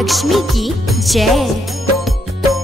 लक्ष्मी की जय।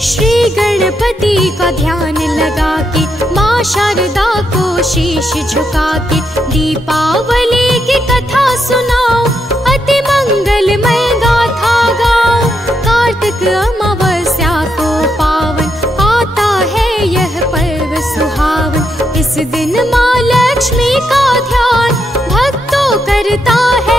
श्री गणपति का ध्यान लगा के, माँ शारदा को शीश झुका के, दीपावली की कथा सुनाओ अति मंगलमय गाथा गाओ कार्तिक अमावस्या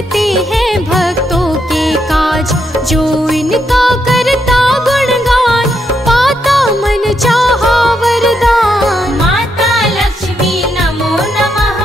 करते हैं भक्तों के काज जो इनका करता गुणगान पाता मन चाहा वरदान। माता लक्ष्मी नमो नमः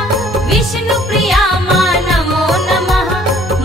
विष्णु प्रिया मा नमो नमः।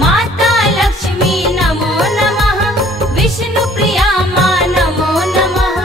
माता लक्ष्मी नमो नमः विष्णु प्रिया मा नमो नमः।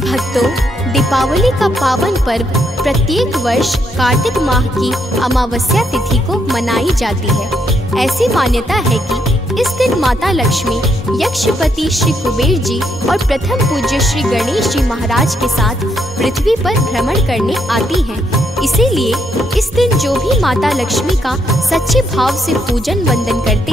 भक्तों दीपावली का पावन पर्व प्रत्येक वर्ष कार्तिक माह की अमावस्या तिथि को मनाई जाती है। ऐसी मान्यता है कि इस दिन माता लक्ष्मी, यक्षपति श्री कुबेर जी और प्रथम पूज्य श्री गणेश जी महाराज के साथ पृथ्वी पर भ्रमण करने आती हैं। इसीलिए इस दिन जो भी माता लक्ष्मी का सच्चे भाव से पूजन वंदन करते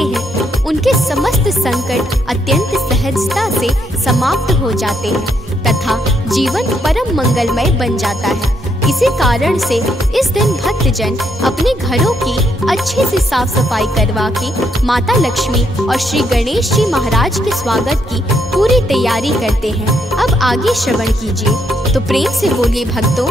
हैं, उनके समस्त संकट अत्यंत सहजता से समाप्त हो जाते हैं तथा जीवन परम मंगलमय बन जाता है। इसी कारण से इस दिन भक्तजन अपने घरों की अच्छे से साफ़ सफ़ाई करवा के माता लक्ष्मी और श्री गणेश जी महाराज के स्वागत की पूरी तैयारी करते हैं। अब आगे श्रवण कीजिए। तो प्रेम से बोलिए भक्तों,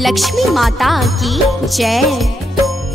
लक्ष्मी माता की जय।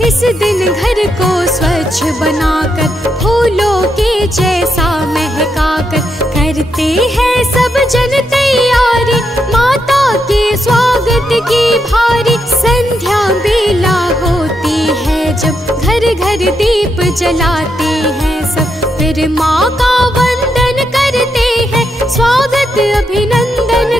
इस दिन घर को स्वच्छ बनाकर, फूलों के जैसा महकाकर करते हैं सब जन तैयारी। माता के स्वागत की भारी संध्या बेला होती है, जब घर घर दीप जलाते हैं सब। फिर माँ का वंदन करते हैं, स्वागत अभिनंदन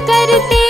करते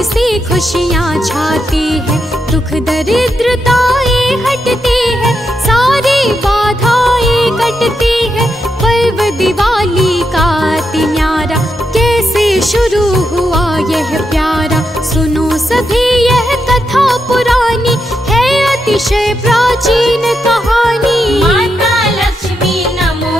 चहुद से खुशियाँ छाती है, दुख दरिद्रताएँ हटती है, सारी बाधाएँ कटती है। पर्व दिवाली का न्यारा कैसे शुरू हुआ यह प्यारा? सुनो सभी यह कथा पुरानी, है अतिशय प्राचीन कहानी। माता लक्ष्मी नमो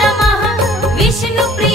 नमः, विष्णु प्रिया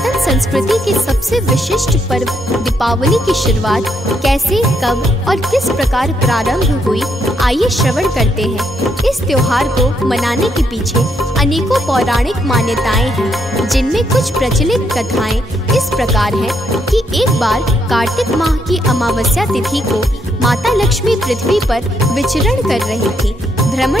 संस्कृति के सबसे विशिष्ट पर्व दीपावली की शुरुआत कैसे, कब और किस प्रकार प्रारंभ हुई, आइए श्रवण करते हैं। इस त्योहार को मनाने के पीछे अनेकों पौराणिक मान्यताएँ हैं, जिनमें कुछ प्रचलित कथाएँ इस प्रकार हैं कि एक बार कार्तिक माह की अमावस्या तिथि को माता लक्ष्मी पृथ्वी पर विचरण कर रही थी। भ्रमण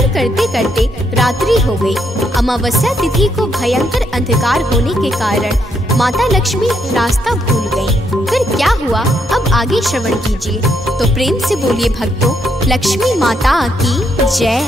करते करते रात्रि हो गई। अमावस्या तिथि को भयंकर अंधकार होने के कारण माता लक्ष्मी रास्ता भूल गईं। फिर क्या हुआ? अब आगे श्रवण कीजिए। तो प्रेम से बोलिए भक्तों, लक्ष्मी माता की जय।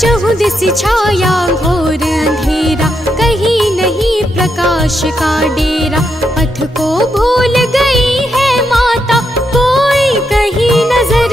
चहुदिस छाया, घोर अंधेरा, कहीं नहीं प्रकाश का डेरा। पथ को भूल गई है माता, कोई कहीं नज़र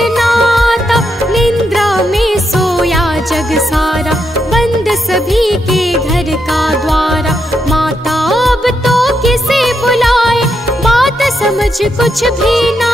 सोया जग सारा बंद सभी के घर का द्वारा। माता अब तो किसे बुलाए? बात समझ कुछ भी ना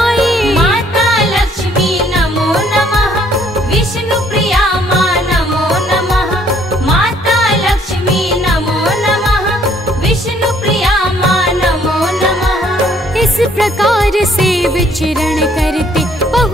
आए। माता लक्ष्मी नमो नमः। विष्णु प्रिया मा नमो नमः। माता लक्ष्मी नमो नमः। विष्णु प्रिया मा नमो नमः। इस प्रकार से विचरण करते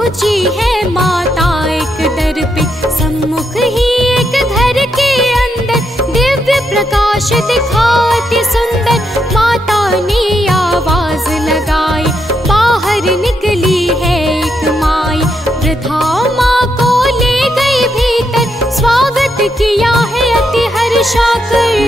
पूजी है माता एक दर पे। सम्मुख ही एक घर के अंदर दिव्य प्रकाश दिखाती सुंदर। माता ने आवाज़ लगाई, बाहर निकली है एक माई। वृद्धा माँ को ले गई भीतर, स्वागत किया है अति हर्षा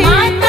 माता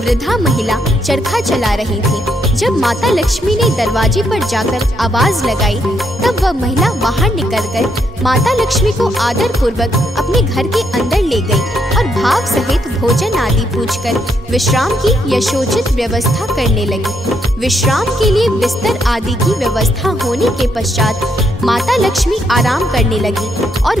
वृद्धा महिला चरखा चला रही थी। जब माता लक्ष्मी ने दरवाजे पर जाकर आवाज़ लगाई, तब वह महिला बाहर निकलकर माता लक्ष्मी को आदर पूर्वक अपने घर के अंदर ले गई और भाव सहित भोजन आदि पूछकर विश्राम की यशोचित व्यवस्था करने लगी। विश्राम के लिए बिस्तर आदि की व्यवस्था होने के पश्चात माता लक्ष्मी आराम करने लगी और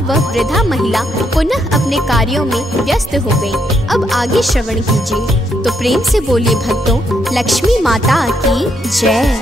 वह वृद्धा महिला पुनः अपने कार्यों में व्यस्त हो गई। अब आगे श्रवण कीजिए। तो प्रेम से बोलिए भक्तों, लक्ष्मी माता की जय।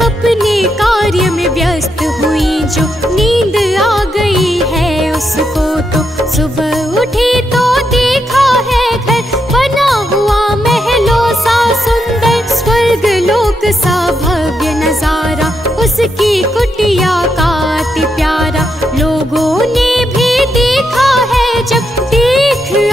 अपने कार्य में व्यस्त हुई जो नींद आ गई है, उसको तो सुबह उठी तो देखा है घर। बना हुआ महलों सा सुंदर, स्वर्ग लोक सा भव्य नज़ारा। उसकी कुटिया का अति प्यारा, लोगों ने भी देखा है। जब देख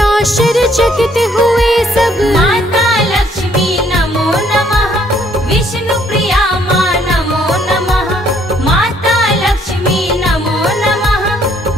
आश्चर्यचकित हुए सब। माता लक्ष्मी नमो नमः। विष्णु प्रिया माँ नमो नमः। माता लक्ष्मी नमो नमः।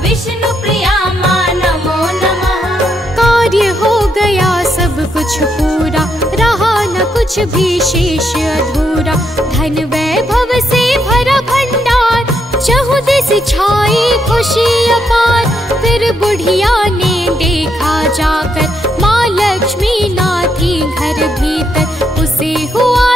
विष्णु प्रिया माँ नमो नमः। कार्य हो गया सब कुछ पूरा। रहा न कुछ भी शेष अधूरा। धन वैभव से भरा भंडार। चहु दिस छाई खुशी अपार। फिर बुढ़िया ने देखा जाकर माँ लक्ष्मी ना थी घर भीतर उसे हुआ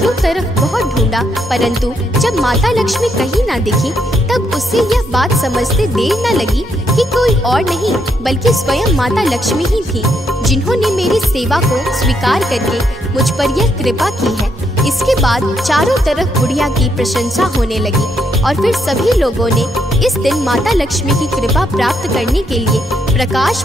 चारों तरफ़ बहुत ढूंढा, परंतु जब माता लक्ष्मी कहीं ना दिखी, तब उसे यह बात समझते देर न लगी कि कोई और नहीं, बल्कि स्वयं माता लक्ष्मी ही थी, जिन्होंने मेरी सेवा को स्वीकार करके मुझ पर यह कृपा की है। इसके बाद चारों तरफ़ बुढ़िया की प्रशंसा होने लगी, और फिर सभी लोगों ने इस दिन माता लक्ष्मी की कृपा प्राप्त करने के लिए प्रकाश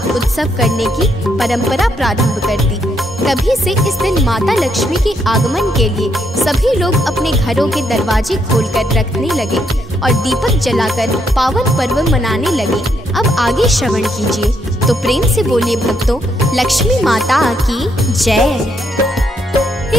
उत्सव करने की परंपरा प्रारंभ कर दी। तभी से इस दिन माता लक्ष्मी के आगमन के लिए सभी लोग अपने घरों के दरवाजे खोलकर रखने लगे और दीपक जलाकर पावन पर्व मनाने लगे। अब आगे श्रवण कीजिए। तो प्रेम से बोलिए भक्तों, लक्ष्मी माता की जय।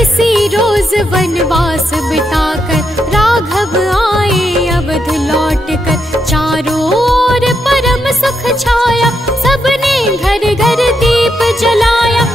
इसी रोज वनवास बिताकर राघव आए, अवध लौट कर चारों ओर परम सुख छाया। सबने घर घर दीप जलाया।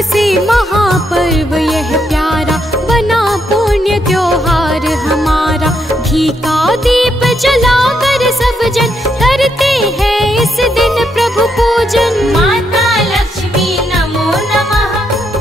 तब से महापर्व यह प्यारा बना पुण्य त्योहार हमारा। घी का दीप जलाकर सब जन करते हैं इस दिन प्रभु पूजन। माता लक्ष्मी नमो नमः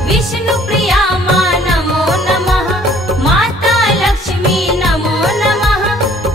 विष्णु प्रिया माँ नमो नमः। माता लक्ष्मी नमो नमः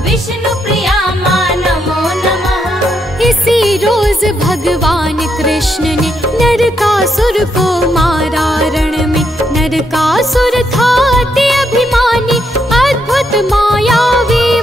विष्णु प्रिया माँ नमो नमः। इसी रोज भगवान कृष्ण ने नरकासुर को मारा रथाुत माया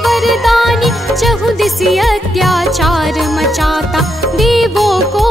वरदानी चहु चि अत्याचार मचाता देवों को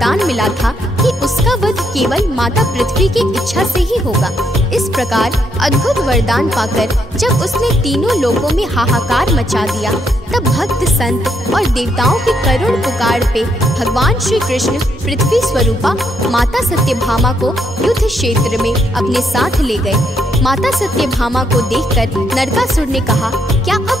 वरदान था कि उसका वध केवल माता पृथ्वी की इच्छा से ही होगा। इस प्रकार अद्भुत वरदान पाकर जब उसने तीनों लोगों में हाहाकार मचा दिया, तब भक्त संत और देवताओं के करुण पुकार पे भगवान श्री कृष्ण पृथ्वी स्वरूपा माता सत्यभामा को युद्ध क्षेत्र में अपने साथ ले गए। माता सत्यभामा को देखकर नरकासुर ने कहा, क्या अब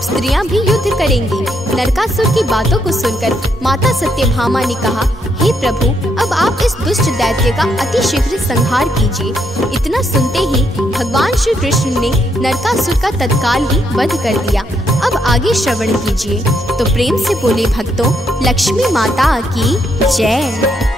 स्त्रियाँ भी युद्ध करेंगी? नरकासुर की बातों को सुनकर माता सत्यभामा ने कहा, हे प्रभु, अब आप इस दुष्ट दैत्य का अति शीघ्र संहार कीजिए। इतना सुनते ही भगवान श्री कृष्ण ने नरकासुर का तत्काल ही वध कर दिया। अब आगे श्रवण कीजिए। तो प्रेम से बोले भक्तों, लक्ष्मी माता की जय।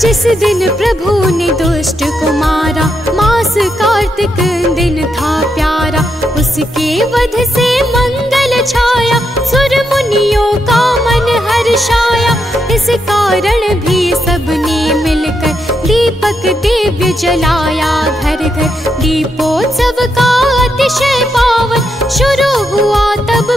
जिस दिन प्रभु ने दुष्ट को मारा, मास कार्तिक दिन था प्यारा, उसके वध से मंगल छाया, सुर मुनियों का मन हर्षाया। इस कारण भी सबने मिलकर दीपक दिव्य जलाया घर घर। दीपोत्सव का अतिशय पावन, शुरू हुआ तब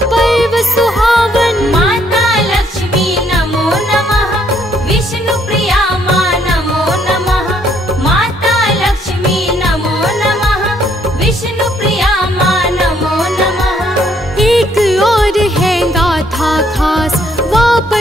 पर्व सुहावन।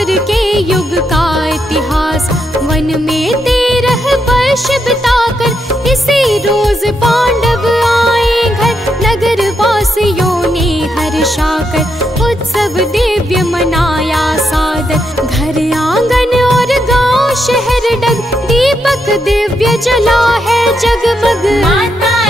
वापर के युग का इतिहास। वन में तेरह वर्ष बिताकर इसी रोज पांडव आए घर। नगर वासियों ने हर्षाकर उत्सव दिव्य मनाया सादर। घर आँगन और गाँव शहर डग। दीपक दिव्य जला है जगमग। माता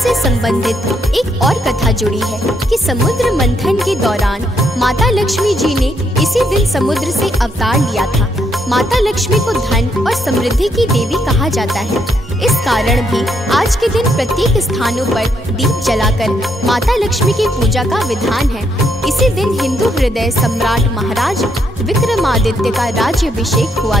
से संबंधित एक और कथा जुड़ी है कि समुद्र मंथन के दौरान माता लक्ष्मी जी ने इसी दिन समुद्र से अवतार लिया था। माता लक्ष्मी को धन और समृद्धि की देवी कहा जाता है। इस कारण भी आज के दिन प्रत्येक स्थानों पर दीप जलाकर माता लक्ष्मी की पूजा का विधान है। इसी दिन हिंदू हृदय सम्राट महाराज विक्रमादित्य का राज्यभिषेक हुआ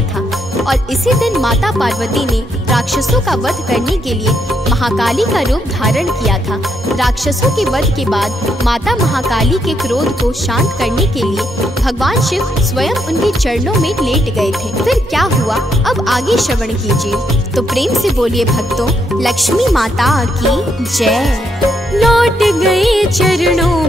था। और इसी दिन माता पार्वती ने राक्षसों का वध करने के लिए महाकाली का रूप धारण किया था। राक्षसों के वध के बाद माता महाकाली के क्रोध को शांत करने के लिए भगवान शिव स्वयं उनके चरणों में लेट गए थे। फिर क्या हुआ? अब आगे श्रवण कीजिए। तो प्रेम से बोलिए भक्तों, लक्ष्मी माता की जय। लौट गए चरणों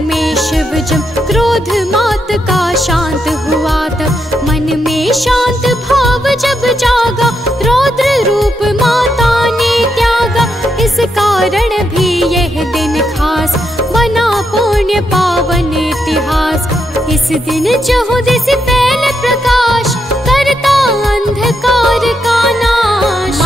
में शिव जब क्रोध मात का शांत हुआ तब मन में शांत भाव जब जागा। रौद्र रूप माता ने त्यागा। इस कारण भी यह दिन खास। बना पुण्य पावन इतिहास। इस दिन चहुदिस फैल प्रकाश। करता अंधकार का नाश।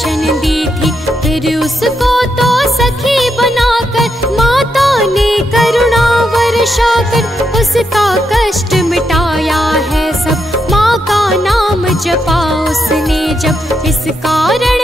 दर्शन दी थी फिर उसको तो सखी बनाकर, माता ने करुणा वर्षा कर उसका कष्ट मिटाया है सब। माँ का नाम जपा उसने जब, इस कारण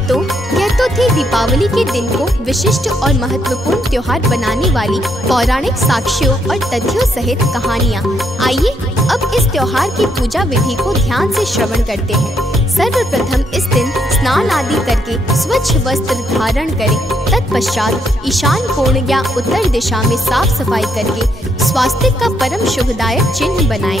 के दिन को विशिष्ट और महत्वपूर्ण त्योहार बनाने वाली पौराणिक साक्ष्यों और तथ्यों सहित कहानियाँ। आइए, अब इस त्योहार की पूजा विधि को ध्यान से श्रवण करते हैं। सर्वप्रथम इस दिन स्नान आदि करके स्वच्छ वस्त्र धारण करें। तत्पश्चात ईशान कोण या उत्तर दिशा में साफ़ सफ़ाई करके स्वास्थ्य का परम शुभदायक चिन्ह बनाएँ।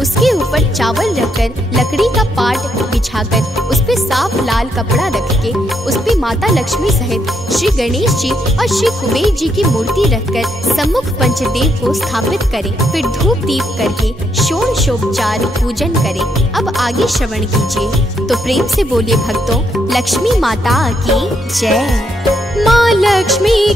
उसके ऊपर चावल रखकर लकड़ी का पाट बिछाकर उस पे साफ़ लाल कपड़ा रख के, उस पे माता लक्ष्मी सहित श्री गणेश जी और श्री कुबेर जी की मूर्ति रखकर सम्मुख पंचदेव को स्थापित करें। फिर धूप दीप करके शोण शोपचार पूजन करें। अब आगे श्रवण कीजिए। तो प्रेम से बोलिए भक्तों, लक्ष्मी माता की जय। माँ लक्ष्मी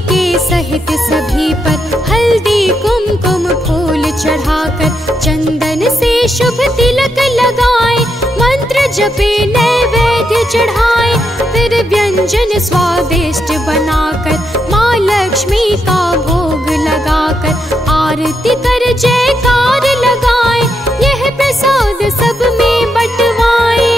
के सहित सभी पर हल्दी, कुमकुम फूल चढ़ाकर चंदन से शुभ तिलक लगाए। मंत्र जपे नैवेद्य चढ़ाए फिर व्यंजन स्वादिष्ट बनाकर माँ लक्ष्मी का भोग लगाकर आरती कर जयकार लगाए यह प्रसाद सब में बंटवाए।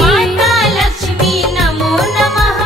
माता लक्ष्मी नमो नमः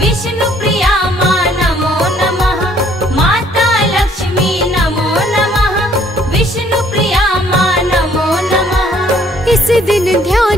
विष्णु प्रिया माँ नमो नमः। माता लक्ष्मी नमो नमः विष्णु प्रिया माँ नमो नमः। इस दिन ध्यान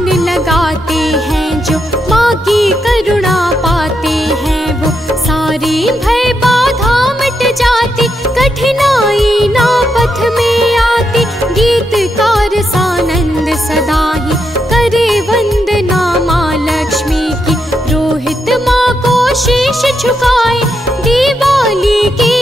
जाते हैं, जो माँ की करुणा पाते हैं, वो सारी भय बाधा मिट जाती, कठिनाई ना पथ में आती। गीतकार सानंद सदा ही करे वंदना माँ लक्ष्मी की। रोहित माँ को शीश झुकाए दिवाली की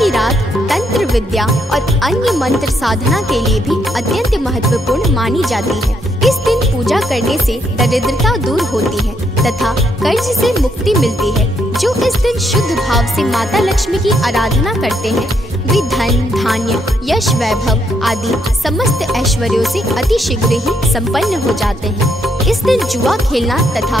रात तंत्र विद्या और अन्य मंत्र साधना के लिए भी अत्यंत महत्वपूर्ण मानी जाती है। इस दिन पूजा करने से दरिद्रता दूर होती है तथा कर्ज से मुक्ति मिलती है, जो इस दिन शुद्ध भाव से माता लक्ष्मी की आराधना करते हैं। वे धन, धान्य, यश, वैभव आदि समस्त ऐश्वर्यों से अति शीघ्र ही संपन्न हो जाते हैं। इस दिन जुआ खेलना तथा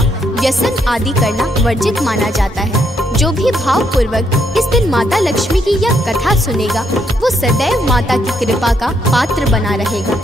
व्यसन आदि करना वर्जित माना जाता है। जो भी भाव पूर्वक इस दिन माता लक्ष्मी की यह कथा सुनेगा, वो सदैव माता की कृपा का पात्र बना रहेगा।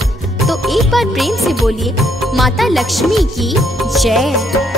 तो एक बार प्रेम से बोलिए, माता लक्ष्मी की जय।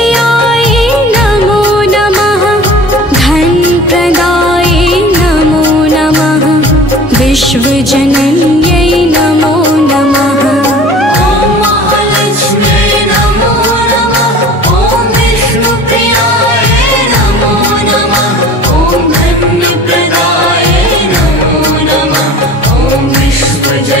Jai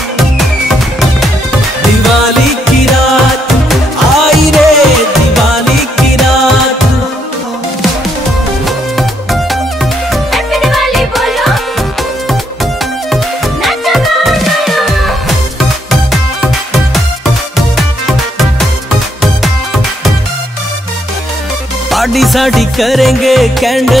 साटी करेंगे कैंडल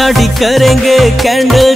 पार्टी करेंगे कैंडल।